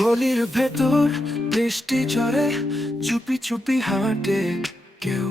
গলির ভেতর বৃষ্টি ঝরে, চুপি চুপি হাঁটে কেউ।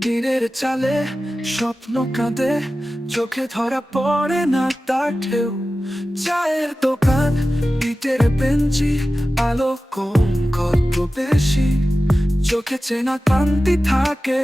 তীরের চালে স্বপ্ন কাঁদে, চোখে ধরা পড়ে না তার ঢেউ। চায়ের দোকান ইটের বেঞ্চি, আলো কম, গল্প বেশি। চোখে চেনা কান্তি থাকে,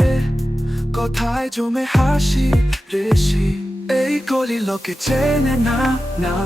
কথায় জমে হাসি রেশি। এই গলি লোকে চেনে না না।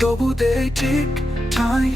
তবু দেই ঠিক ঠাই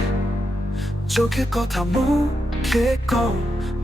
চোখে কথা, মুখে কম,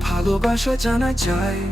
ভালোবাসা জানা যায়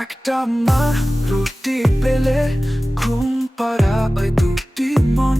একটা মা রুটি পেলে ঘুম পাড়ায় দুটি মন।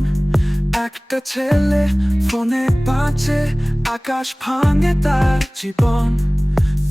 একটা ছেলে ফোনে বাঁচে আকাশ ভাঙে তার জীবন।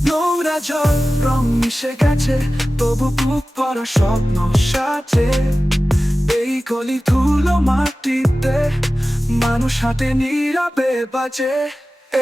নোংরা জল রং মিশে গেছে, তবু বুক পড়া স্বপ্ন সাজে। এই গলি ধুলো মাটিতে, মানুষ হাতে নীরবে বাজে।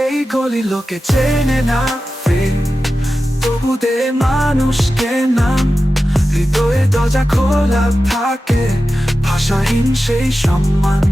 এই গলি লোকে চেনে না, ফের তবু দে মানুষকে নাম। হৃদয়ে দরজা খোলা থাকে, ভাষাহীন সেই সম্মান।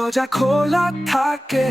দরজা খোলা থাকে,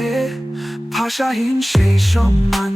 ভাষাহীন সেই সম্মান।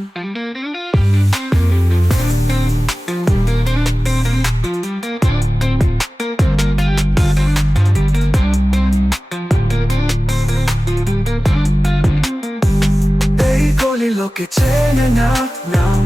লোকে চেনে না নাম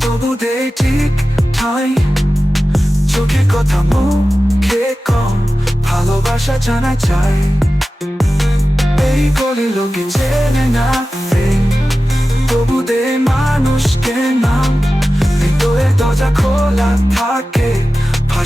তবু দে ঠিক ঠাই। চোখে কথা মুখে কম, ভালোবাসা জানা যায়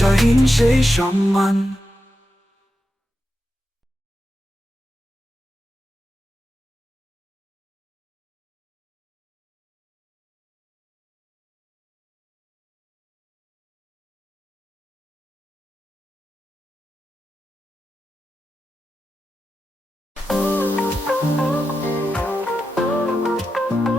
ভাষাহীন সেই সম্মান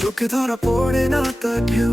চোখে ধরা পড়ে না তা ঢেউ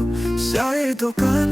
চায়ের দোকান,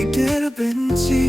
ইটের বেঞ্চি,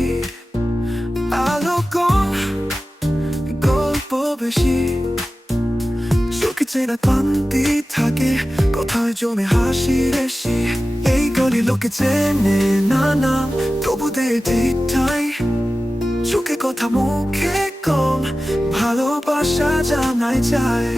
আলো কম, গল্প বেশি। জমে হাসি রেশি। এই গলি লোকে না না, তবু দে চোখে কথা কম, ভালোবাসা জানাই যায়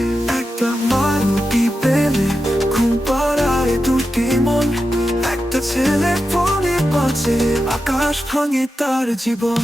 ছেলে ফোনে বাঁচে আকাশ ভাঙে তার জীবন।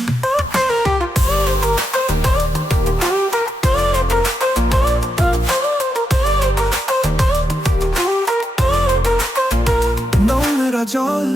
জল,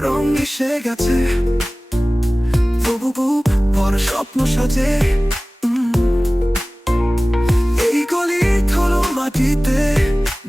রং মিশে গেছে। তবু বুক বড় স্বপ্ন সাজে।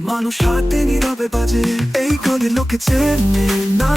মানুষ হাতে নীরবে বাজে, এই গলে লোকে চেনে না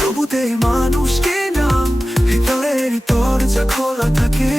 তবুতে মানুষকে নাম হৃদয়ের দরজা খোলা থাকে,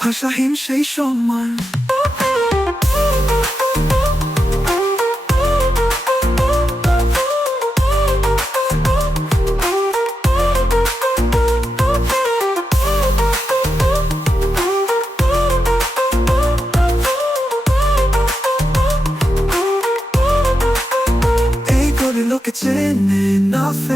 ভাষাহীন সেই সম্মান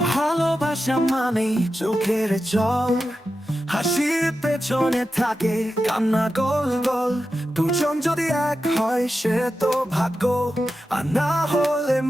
ভালোবাসা মানে চোখের পেছনে থাকে কান্না গোল গোল। যদি এক হয়, সে তো ভাগ্য। আর না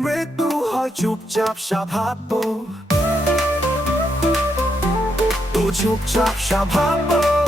মৃত্যু হয় চুপচাপ সাভাব্য। তো চুপচাপ সাভাব্য।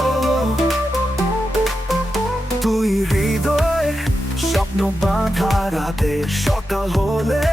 স্বপ্ন বাঁধা রাতে সকাল হলে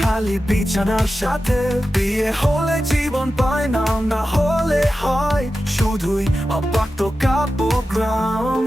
খালি বিছানার সাথে বিয়ে হলে জীবন পায় না না হলে হয় শুধুই অপাক্ত কাব্যগ্রাম।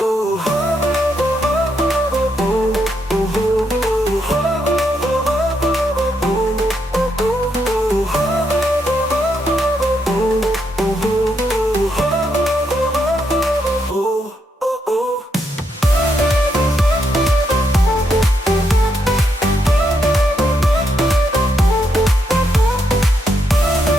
ও হো, ও,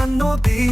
গড়া নদী,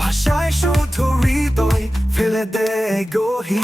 ভাষায় শুধু হৃদয় ফেলে দে গহি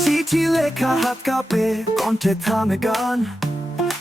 চিঠি লেখা হাত কাঁপে, কণ্ঠে থামে গান।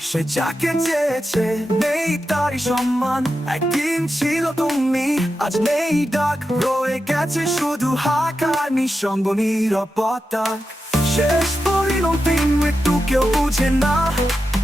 সে যাকে চেয়েছে নেই তারই সম্মান। একদিন ছিল তুমি, আজ নেই ডাক। রয়ে গেছে শুধু হাকার নিঃসঙ্গ নিরাপত্তা শেষ পরিণতি বুঝে না।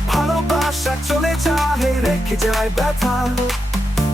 ভালোবাসা চলে যায়, রেখে যায় ব্যথা।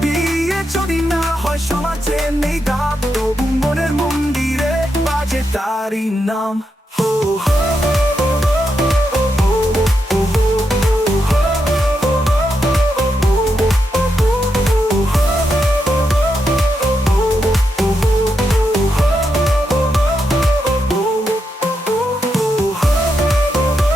বিয়ে যদি না হয়, সমাজে নেই দাব। তবু মনের মন্দিরে বাজে তারই নাম।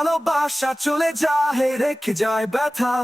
ভালোবাসা চলে যায়, রেখে যায় ব্যথা।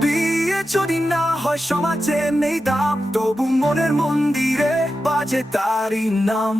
বিয়ে যদি না হয়, সমাজে নেই দাম, তবু মনের মন্দিরে বাজে তারই নাম।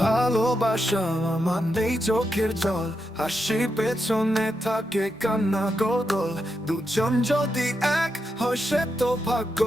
ভালোবাসা আমার নেই চোখের জল। হাসি পেছনে থাকে কান্না গোদল দুজন যদি এক হয় তো ভাগ্য।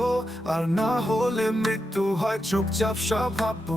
আর না হলে মৃত্যু হয় চুপচাপ স্বভাব্য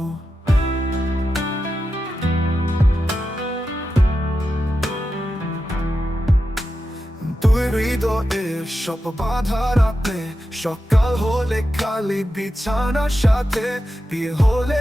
হৃদয়ের সব বাধা রাতে সকাল হলে খালি বিছানার সাথে। বিয়ে হলে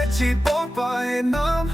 পায় নাম।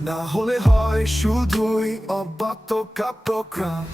না হলে হয় শুধুই অব্যক্ত কাব্যক্রম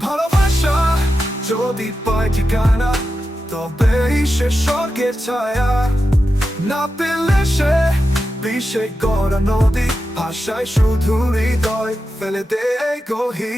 ভালোবাসা যদি পায় ঠিকানা তবেই সে স্বর্গের ছায়া। না পেলে সে বিষে গড়া নদী, ভাষায় শুধু হৃদয় ফেলে গহি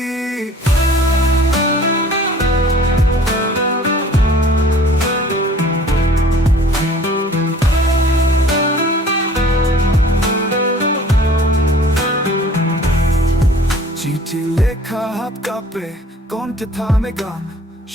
চিঠি লেখা হাত কাঁপে, কণ্ঠে থামে গান।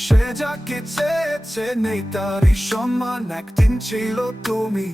সে যাকে চেয়েছে নেই তারই সম্মান। একদিন ছিল তুমি,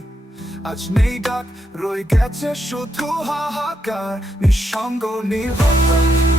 আজ নেই ডাক। রয়ে গেছে শুধু হাহাকার, নিঃসঙ্গ, নির্ভর।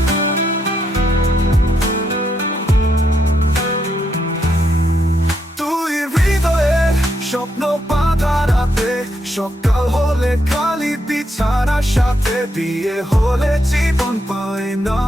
সকাল হলে খালি বিছানার সাথে বিয়ে হলে জীবন পায় না।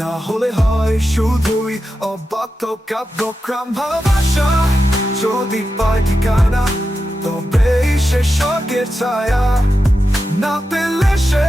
না হলে হয় শুধুই অবাক্ত কাব্যক্রম ভালোবাসা। যদি পায় ঠিকানা, তবে সে স্বর্গের ছায়া। না পেলে সে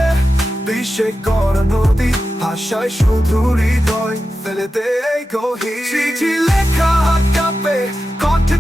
বিষে করা নদী, ভাষায় শুধু হৃদয় ফেলে দেয় গহীর চিঠি লেখা হাত কাঁপে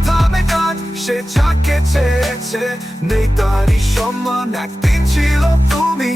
থামে গান সে যাকে চেয়েছে। নেই তারই সম্মান, একদিন ছিল তুমি।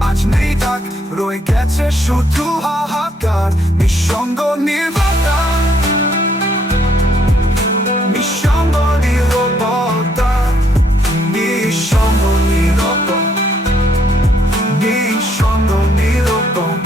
আজ নেই ডাক, রয়ে গেছে শুধু হাহাকার। নিঃসঙ্গ নির্বাতা। নিঃসঙ্গ নিরবতা। নিঃসঙ্গ নিরবতা। নিঃসঙ্গ নিরূপণ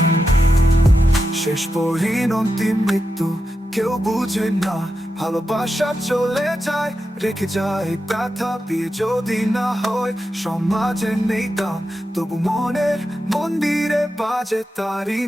শেষ পরিণতি মৃত্যু। কেউ বুঝে না, ভালোবাসা চলে যায়, রেখে যায় ব্যথা বিয়ে যদি না হয়, সমাজে নেই দাম, তবু মনের মন্দিরে বাজে তারি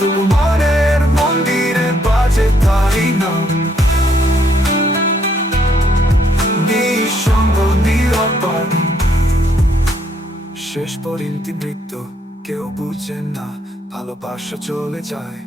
তবু মনের মন্দিরে বাজে তারি নাম। শেষ পরিণতি মৃত্যু, কেউ বুঝে না ভালোবাসা চলে যায়,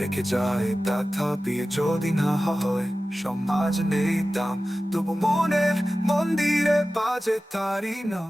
রেখে যায় ব্যথা বিয়ে যদি না হয়। সমাজ নেই দাম, তবু মনের মন্দিরে বাজে তারি না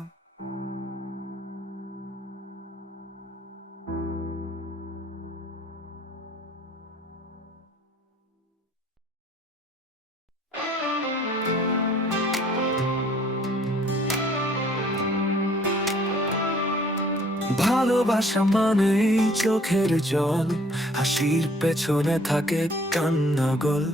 ভালোবাসা মানেই চোখের জল। হাসির পেছনে থাকে কান্না গোল।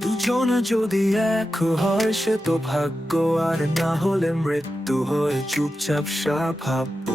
দুজন যদি এক হয়, সে তো ভাগ্য। আর না হলে মৃত্যু হয় চুপচাপ স্বভাব্য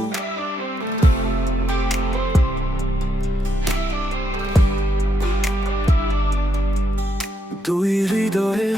দুই হৃদয়ে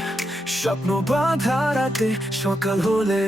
স্বপ্ন বাঁধা রাতে সকাল হলে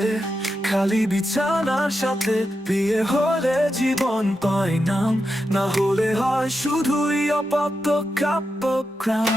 খালি বিছানার সাথে বিয়ে হলে জীবন পায় নাম না হলে হয় শুধুই অপাপ্ত কাব্যক্রাম।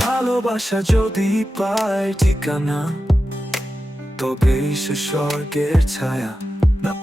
ভালোবাসা যদি পায় ঠিকানা তবে সে স্বর্গের ছায়া।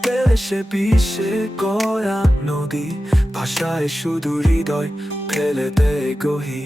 পেলে সে করা নদী, ভাষায় শুধু হৃদয় ফেলে দেয় গহি।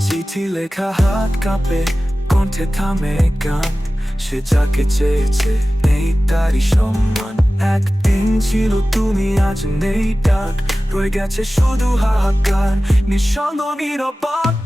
চিঠি লেখা হাত কাঁপে, কণ্ঠে থামে গান। সে যাকে চেয়েছে নেই তারই সম্মান। একদিন ছিল তুমি, আজ নেই ডাক। রয়ে গেছে শুধু হাহাকার, নিঃসঙ্গ তুই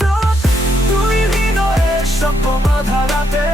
হৃদয়ে স্বপ্ন বাঁধা রাতে।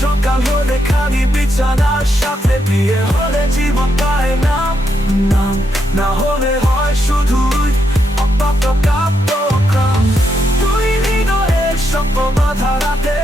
সকাল হলে খালি বিছানার সাথে বিয়ে হলে জীবন পায় না। নাম না হলে হয় শুধুই অপাপ্ত কাব্যক্রম তুই হৃদয়ে স্বপ্ন বাঁধা রাতে।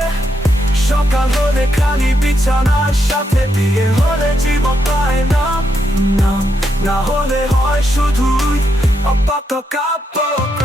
সকাল হলে খালি বিছানার সাথে বিয়ে হলে জীবন পায় না। নাম না হলে হয় শুধুই অপাপ্ত কাব্যক্রম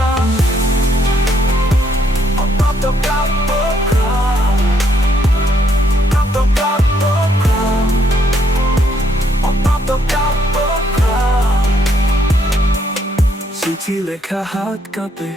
লেখা হাত কাঁপে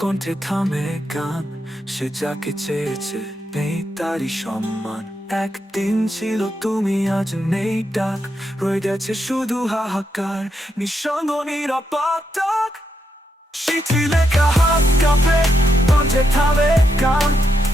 কণ্ঠে থামে গান সে যাকে চেয়েছে নেই তারই সম্মান একদিন ছিল তুমি আজ নেই ডাক রয়ে গেছে শুধু হাহাকার নিঃসঙ্গ নিরাপত্তা চিঠি লেখা হাত কাঁপে কণ্ঠে থামে গান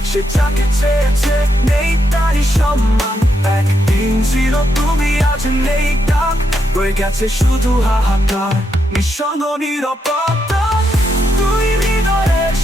সে যাকে চেয়েছে নেই তারই সম্মান একদিন ছিল তুমি আজ নেই ডাক রয়ে গেছে শুধু হাহাকার নিঃসঙ্গ তুই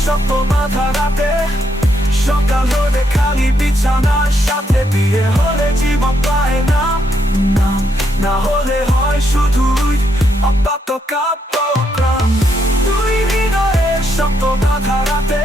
স্বপ্ন মাথা রাতে সকাল হলে খালি বিছানার সাথে বিয়ে হলে জীবন পায় না। না না হলে হয় শুধুই অপাত কাব্যক্রম তুই হৃদয়ে স্বপ্ন মাথা রাতে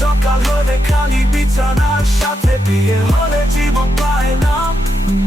সকাল হলে খালি বিছানার সাথে বিয়ে হলে জীবন পায় না।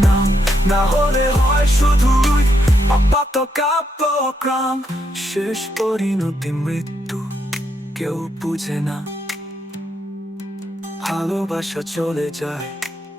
না না হলে হয় শুধুই অপাত কাব্যক্রম শেষ পরিণতি মৃত্যু। কেউ বুঝে না। ভালোবাসা চলে যায়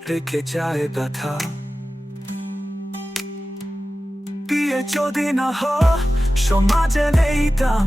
থেকে যায় ব্যথা। বিয়ে যদি না হয়, সমাজে নেই দাম।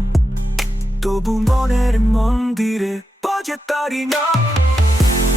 তবু মনের মন্দিরে বাজে তারি না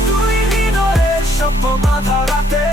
তুই হৃদয়ের স্বপ্ন মাথা রাতে,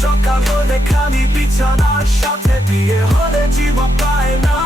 সকাল হলে খালি বিছানার সাথে বিয়ে হলে জীবন পায় না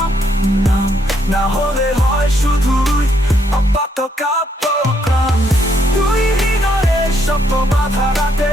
না হলে হয় শুধুই অপাত কাপড় তুই হৃদয়ের স্বপ্ন মাথা রাতে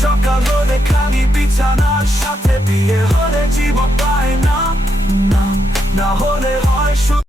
সকাল হলে খালি বিছানার সাথে বিয়ে হলে জীবন পায় না না হলে হয়